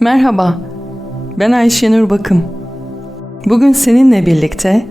Merhaba, ben Ayşenur Bakım. Bugün seninle birlikte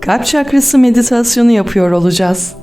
kalp çakrası meditasyonu yapıyor olacağız.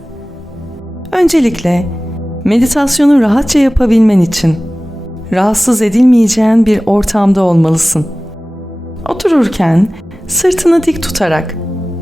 Öncelikle meditasyonu rahatça yapabilmen için rahatsız edilmeyeceğin bir ortamda olmalısın. Otururken sırtını dik tutarak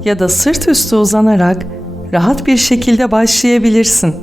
ya da sırt üstü uzanarak rahat bir şekilde başlayabilirsin.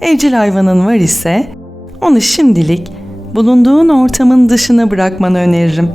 Evcil hayvanın var ise onu şimdilik bulunduğun ortamın dışına bırakmanı öneririm.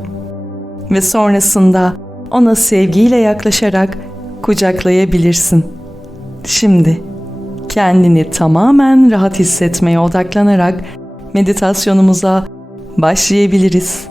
Ve sonrasında ona sevgiyle yaklaşarak kucaklayabilirsin. Şimdi kendini tamamen rahat hissetmeye odaklanarak meditasyonumuza başlayabiliriz.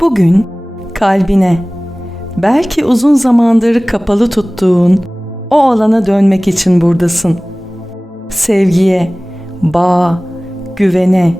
Bugün kalbine belki uzun zamandır kapalı tuttuğun o alana dönmek için buradasın. Sevgiye, bağa, güvene,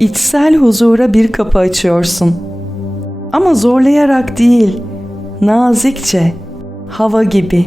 içsel huzura bir kapı açıyorsun. Ama zorlayarak değil, nazikçe, hava gibi,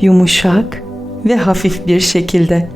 yumuşak ve hafif bir şekilde.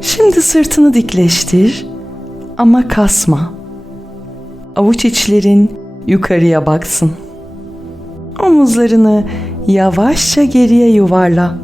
Şimdi sırtını dikleştir ama kasma. Avuç içlerin yukarıya baksın. Omuzlarını yavaşça geriye yuvarla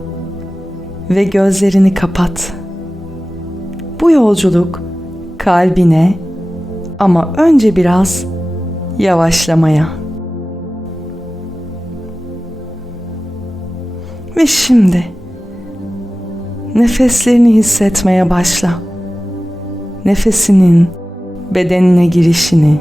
ve gözlerini kapat. Bu yolculuk kalbine ama önce biraz yavaşlamaya. Ve şimdi nefeslerini hissetmeye başla. Nefesinin bedenine girişini,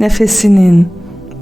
nefesinin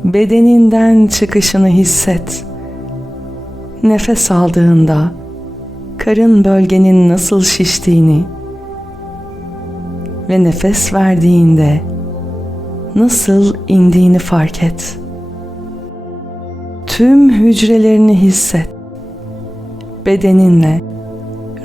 bedeninden çıkışını hisset. Nefes aldığında karın bölgenin nasıl şiştiğini ve nefes verdiğinde nasıl indiğini fark et. Tüm hücrelerini hisset. Bedeninle,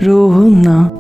ruhunla,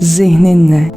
zihninle,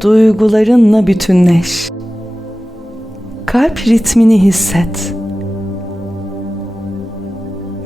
duygularınla bütünleş. Kalp ritmini hisset.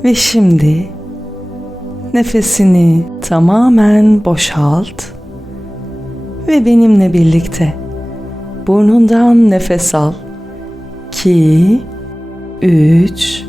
Ve şimdi nefesini tamamen boşalt ve benimle birlikte burnundan nefes al. 2 3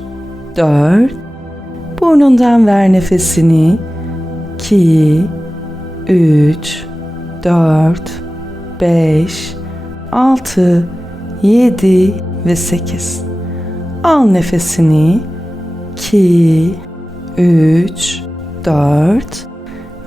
4 Burnundan ver nefesini. 2 3 4 5 6 7 ve 8 Al nefesini 2 3 4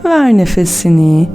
Ver nefesini.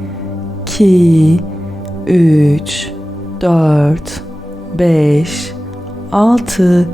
2 3 4 5 6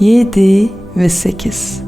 7 ve 8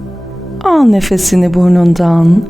Al nefesini burnundan.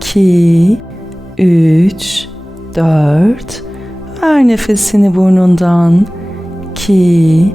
2 3 4 Ver nefesini burnundan. 2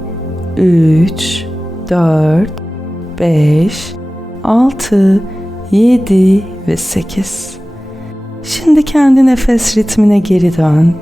3 4 5 6 7 ve 8 Şimdi kendi nefes ritmine geri dön.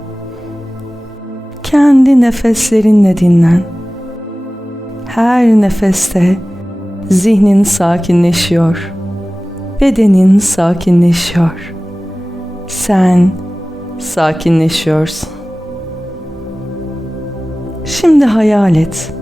Kendi nefeslerinle dinlen. Her nefeste zihnin sakinleşiyor. Bedenin sakinleşiyor. Sen sakinleşiyorsun. Şimdi hayal et.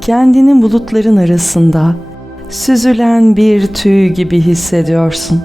Kendini bulutların arasında süzülen bir tüy gibi hissediyorsun.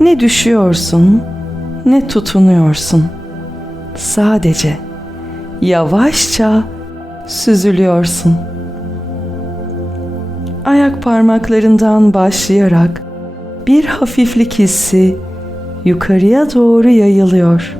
Ne düşüyorsun, ne tutunuyorsun. Sadece yavaşça süzülüyorsun. Ayak parmaklarından başlayarak bir hafiflik hissi yukarıya doğru yayılıyor.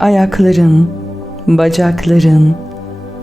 Ayakların, bacakların,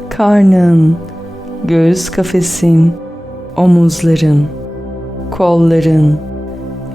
karnın, göğüs kafesin, omuzların, kolların,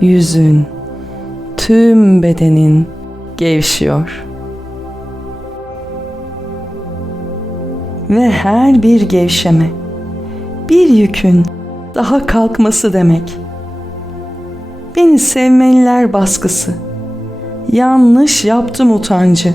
yüzün, tüm bedenin gevşiyor. Ve her bir gevşeme bir yükün daha kalkması demek. Beni sevmeliler baskısı. Yanlış yaptım utancı.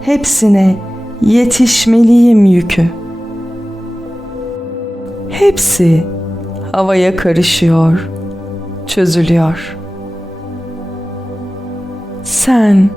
Hepsine yetişmeliyim yükü. Hepsi havaya karışıyor, çözülüyor. Sen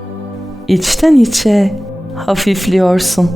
içten içe hafifliyorsun.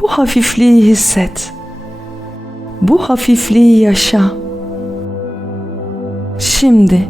Bu hafifliği hisset. Bu hafifliği yaşa. Şimdi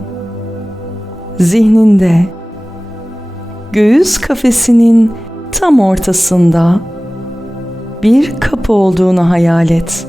zihninde göğüs kafesinin tam ortasında bir kapı olduğunu hayal et.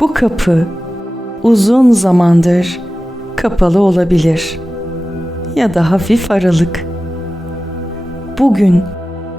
Bu kapı uzun zamandır kapalı olabilir ya da hafif aralık. Bugün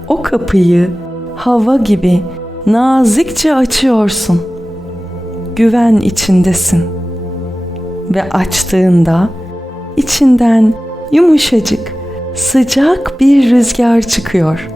o kapıyı hava gibi nazikçe açıyorsun. Güven içindesin. Ve açtığında içinden yumuşacık, sıcak bir rüzgar çıkıyor.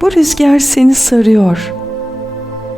Bu rüzgar seni sarıyor.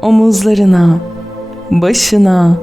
Omuzlarına, başına,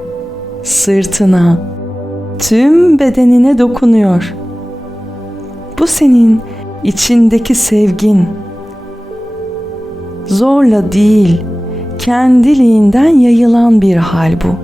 sırtına, tüm bedenine dokunuyor. Bu senin içindeki sevgin. Zorla değil, kendiliğinden yayılan bir hal bu.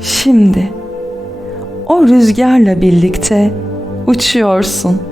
Şimdi o rüzgarla birlikte uçuyorsun.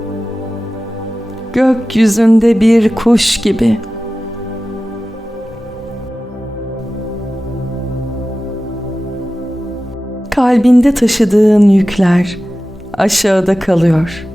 Gökyüzünde bir kuş gibi. Kalbinde taşıdığın yükler aşağıda kalıyor.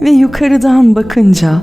Ve yukarıdan bakınca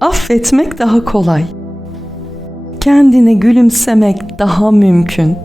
affetmek daha kolay. Kendine gülümsemek daha mümkün.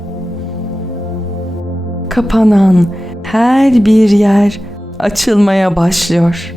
Kapanan her bir yer açılmaya başlıyor.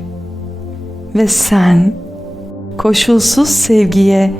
Ve sen koşulsuz sevgiye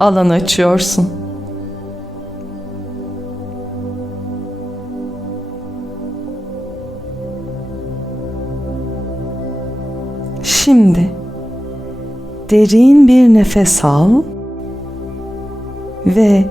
alan açıyorsun. Şimdi derin bir nefes al ve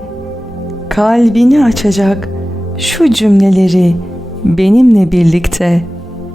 kalbini açacak şu cümleleri benimle birlikte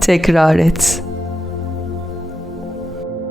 tekrar et.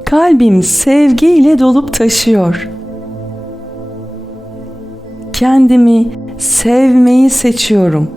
Kalbim sevgiyle dolup taşıyor. Kendimi sevmeyi seçiyorum.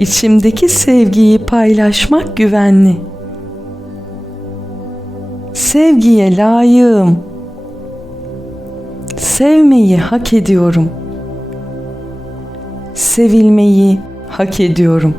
İçimdeki sevgiyi paylaşmak güvenli. Sevgiye layığım. Sevmeyi hak ediyorum. Sevilmeyi hak ediyorum.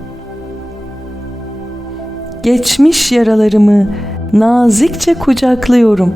Geçmiş yaralarımı nazikçe kucaklıyorum.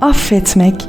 Affetmek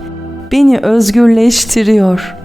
beni özgürleştiriyor.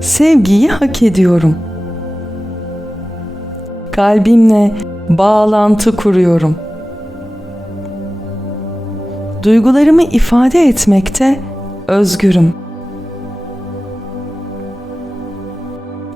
Sevgiyi hak ediyorum. Kalbimle bağlantı kuruyorum. Duygularımı ifade etmekte özgürüm.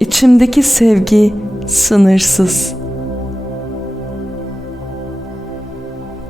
İçimdeki sevgi sınırsız.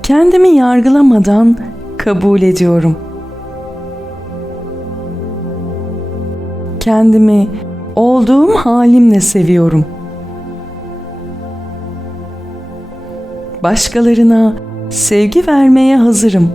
Kendimi yargılamadan kabul ediyorum. Kendimi olduğum halimle seviyorum. Başkalarına sevgi vermeye hazırım.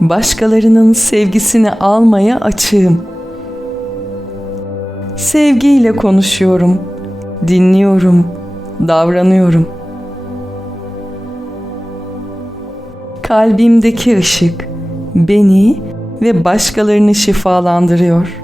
Başkalarının sevgisini almaya açığım. Sevgiyle konuşuyorum, dinliyorum, davranıyorum. Kalbimdeki ışık beni ve başkalarını şifalandırıyor.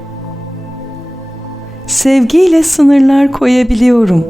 Sevgiyle sınırlar koyabiliyorum.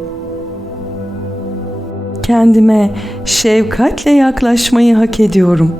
Kendime şefkatle yaklaşmayı hak ediyorum.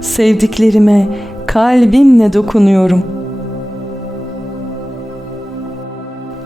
Sevdiklerime kalbimle dokunuyorum.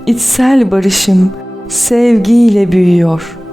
İçsel barışım sevgiyle büyüyor.''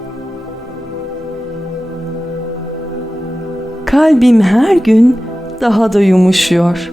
Kalbim her gün daha da yumuşuyor.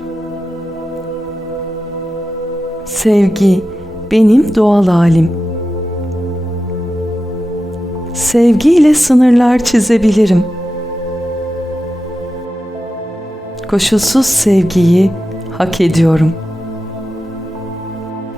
Sevgi benim doğal halim. Sevgiyle sınırlar çizebilirim. Koşulsuz sevgiyi hak ediyorum.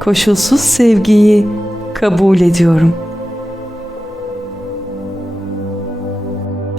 Koşulsuz sevgiyi kabul ediyorum.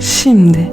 Şimdi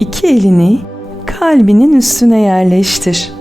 iki elini kalbinin üstüne yerleştir.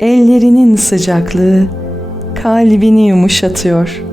Ellerinin sıcaklığı kalbini yumuşatıyor.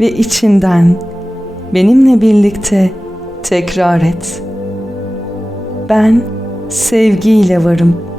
Ve içinden benimle birlikte tekrar et. Ben sevgiyle varım.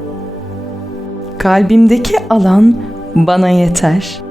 Kalbimdeki alan bana yeter.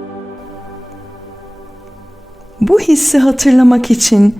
Bu hissi hatırlamak için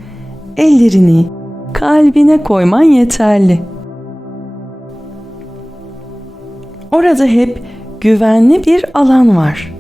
ellerini kalbine koyman yeterli. Orada hep güvenli bir alan var.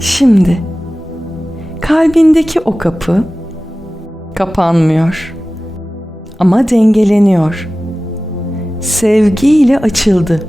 Şimdi kalbindeki o kapı kapanmıyor ama dengeleniyor. Sevgiyle açıldı.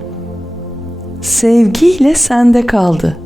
Sevgiyle sende kaldı.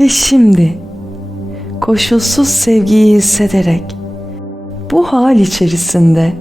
Ve şimdi koşulsuz sevgiyi hissederek bu hal içerisinde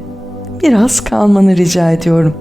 biraz kalmanı rica ediyorum.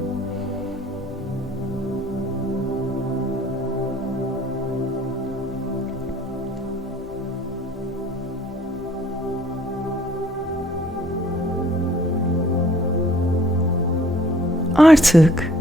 Artık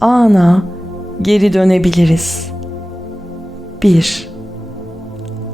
ana geri dönebiliriz. 1.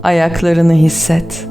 Ayaklarını hisset.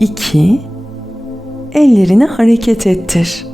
2. Ellerini hareket ettir.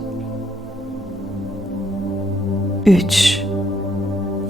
3.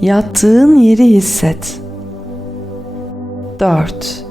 Yattığın yeri hisset. 4.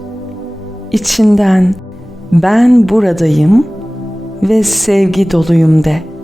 İçinden ben buradayım ve sevgi doluyum de.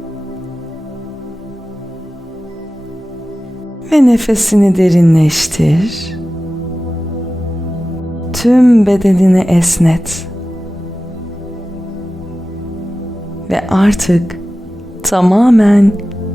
Ve nefesini derinleştir. Tüm bedenini esnet. Ve artık tamamen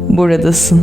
buradasın.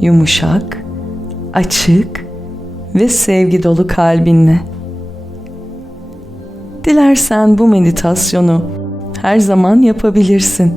Yumuşak, açık ve sevgi dolu kalbinle. Dilersen bu meditasyonu her zaman yapabilirsin.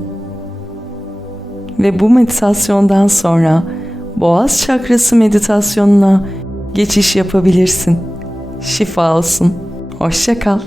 Ve bu meditasyondan sonra boğaz çakrası meditasyonuna geçiş yapabilirsin. Şifa olsun. Hoşça kal.